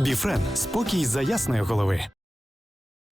Біфрен спокій за ясної голови.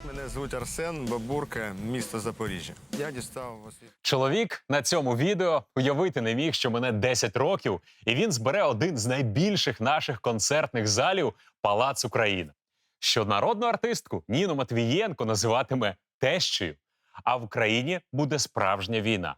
Мене звуть Арсен Бабурка, місто Запоріжжя. Я дістав освіту. Чоловік на цьому відео уявити не міг, що мене 10 років, і він збере один з найбільших наших концертних залів Палац Україна. Що народну артистку Ніну Матвієнко називатиме тещею, а в країні буде справжня війна.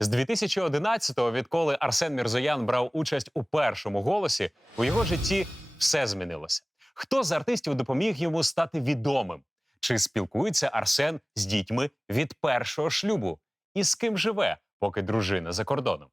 З 2011-го, відколи Арсен Мірзоян брав участь у першому голосі, у його житті все змінилося. Хто з артистів допоміг йому стати відомим? Чи спілкується Арсен з дітьми від першого шлюбу? І з ким живе, поки дружина за кордоном?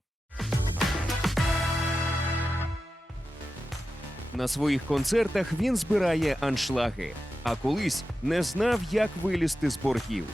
На своїх концертах він збирає аншлаги, а колись не знав, як вилізти з боргів.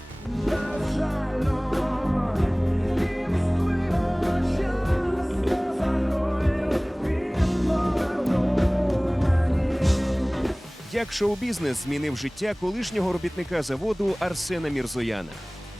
Як шоу-бізнес змінив життя колишнього робітника заводу Арсена Мірзояна?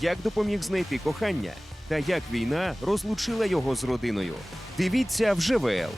Як допоміг знайти кохання? Та як війна розлучила його з родиною? Дивіться в ЖВЛ.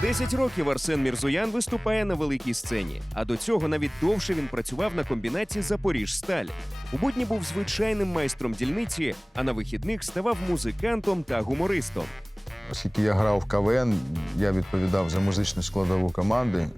Десять років Арсен Мірзоян виступає на великій сцені. А до цього навіть довше він працював на комбінаті Запоріжсталь. У будні був звичайним майстром дільниці, а на вихідних ставав музикантом та гумористом. Оскільки я грав в КВН, я відповідав за музичну складову команди.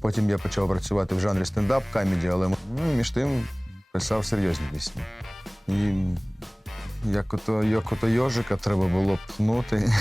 Потім я почав працювати в жанрі стендап камеді, але ну, між тим писав серйозні пісні. І як ото, як ото йожика треба було пхнути.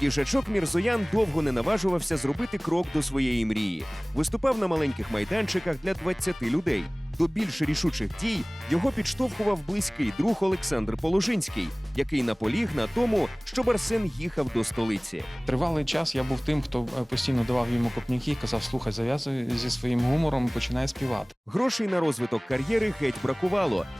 Їжачок Мірзоян довго не наважувався зробити крок до своєї мрії. Виступав на маленьких майданчиках для 20 людей. До більш рішучих дій його підштовхував близький друг Олександр Положинський, який наполіг на тому, щоб Арсен їхав до столиці. Тривалий час я був тим, хто е, постійно давав йому копняки, казав, слухай, зав'язуй зі своїм гумором, починай співати. Грошей на розвиток кар'єри геть бракувало,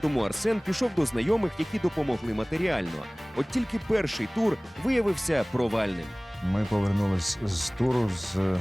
тому Арсен пішов до знайомих, які допомогли матеріально. От тільки перший тур виявився провальним. Ми повернулись з туру з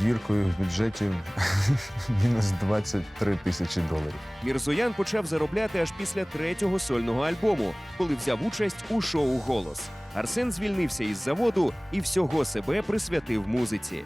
діркою в бюджеті мінус 23 тисячі доларів. Мірзоян почав заробляти аж після третього сольного альбому, коли взяв участь у шоу Голос. Арсен звільнився із заводу і всього себе присвятив музиці.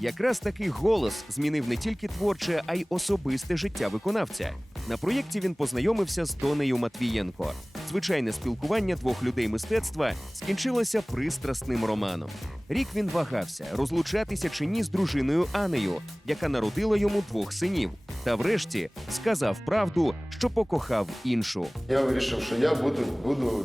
Якраз такий голос змінив не тільки творче, а й особисте життя виконавця. На проєкті він познайомився з Тонею Матвієнко. Звичайне спілкування двох людей мистецтва скінчилося пристрасним романом. Рік він вагався, розлучатися чи ні з дружиною Анею, яка народила йому двох синів. Та врешті сказав правду, що покохав іншу. Я вирішив, що я буду, буду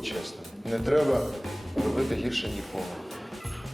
чесним. Не треба робити гірше нікому.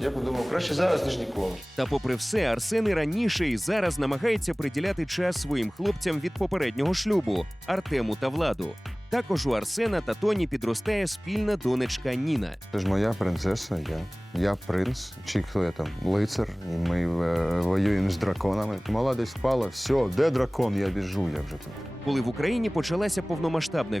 Я подумав, краще зараз, ніж ніколи. Та попри все, Арсен і раніше і зараз намагається приділяти час своїм хлопцям від попереднього шлюбу Артему та Владу. Також у Арсена та Тоні підростає спільна донечка Ніна. Це ж моя принцеса, я. Я принц. Чи хто я там? Лицар. І ми е, воюємо з драконами. Мала десь впала, все, де дракон? Я біжу, я вже тут. Коли в Україні почалася повномасштабна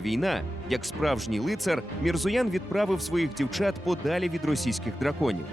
війна, як справжній лицар, Мірзоян відправив своїх дівчат подалі від російських драконів.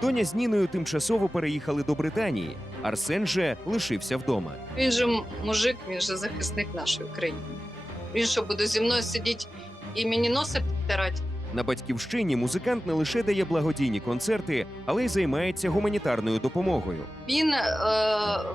Тоня з Ніною тимчасово переїхали до Британії. Арсен же лишився вдома. Він же мужик, він же захисник нашої країни. Він що буде зі мною сидіти і мені носи підтирати? На батьківщині музикант не лише дає благодійні концерти, але й займається гуманітарною допомогою. Він е,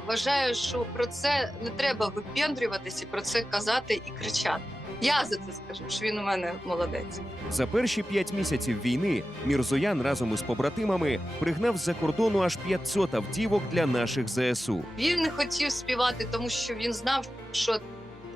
вважає, що про це не треба випендрюватися, про це казати і кричати. Я за це скажу, що він у мене молодець. За перші п'ять місяців війни Мірзоян разом із побратимами пригнав з-за кордону аж 500 автівок для наших ЗСУ. Він не хотів співати, тому що він знав, що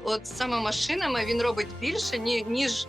от саме машинами він робить більше, ні- ніж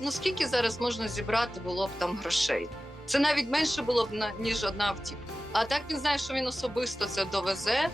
ну скільки зараз можна зібрати було б там грошей. Це навіть менше було б ніж одна автівка. А так він знає, що він особисто це довезе,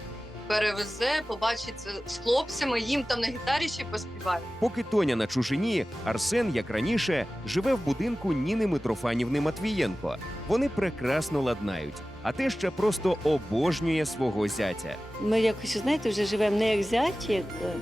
перевезе, побачиться з хлопцями, їм там на гітарі ще поспіває. Поки Тоня на чужині, Арсен, як раніше, живе в будинку Ніни Митрофанівни Матвієнко. Вони прекрасно ладнають. А те ще просто обожнює свого зятя. Ми якось, знаєте, вже живемо не як зять, як, е,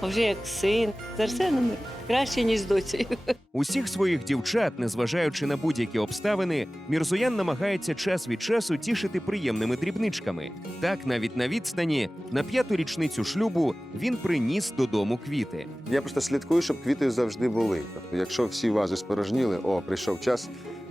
а вже як син. З Арсеном ми краще, ніж з доцею. Усіх своїх дівчат, незважаючи на будь-які обставини, Мірзоян намагається час від часу тішити приємними дрібничками. Так, навіть на відстані, на п'яту річницю шлюбу він приніс додому квіти. Я просто слідкую, щоб квіти завжди були. Тобто, якщо всі вази спорожніли, о, прийшов час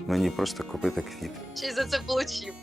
мені просто купити квіти. Ще за це получив.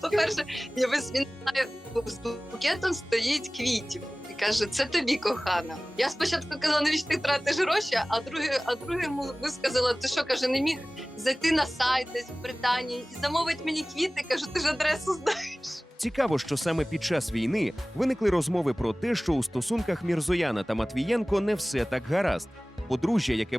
По-перше, він знає, з букетом стоїть квітів. І каже, це тобі, кохана. Я спочатку казала, навіщо ти тратиш гроші, а друге, а друге йому висказала, ти що каже, не міг зайти на сайт десь в Британії і замовити мені квіти. Кажу, ти ж адресу знаєш. Цікаво, що саме під час війни виникли розмови про те, що у стосунках Мірзояна та Матвієнко не все так гаразд. Подружжя, яке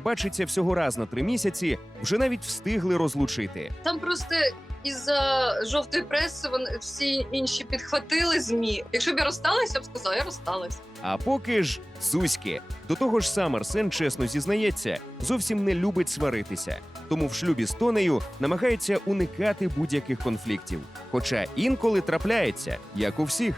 бачиться всього раз на три місяці, вже навіть встигли розлучити. Там просто із-за жовтої преси вони всі інші підхватили змі. Якщо б я розсталася, я б сказала, я розсталась. А поки ж цуськи. До того ж, сам Арсен чесно зізнається, зовсім не любить сваритися. Тому в шлюбі з Тонею намагається уникати будь-яких конфліктів. Хоча інколи трапляється, як у всіх.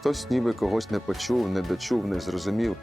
Хтось ніби когось не почув, не дочув, не зрозумів.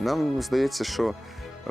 Нам здається, що е,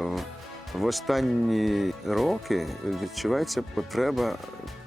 в останні роки відчувається потреба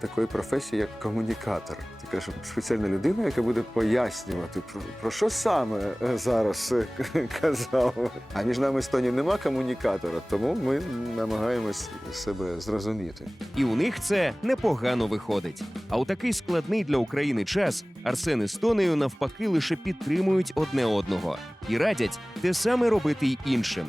такої професії, як комунікатор. Така ж спеціальна людина, яка буде пояснювати, про, що саме е, зараз е, казав. А між нами з Тоні нема комунікатора, тому ми намагаємось себе зрозуміти. І у них це непогано виходить. А у такий складний для України час Арсен із Тонею навпаки лише підтримують одне одного і радять те саме робити й іншим.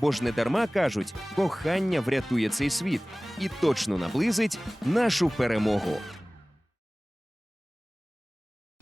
Бо ж не дарма кажуть, кохання врятує цей світ і точно наблизить нашу перемогу. 方。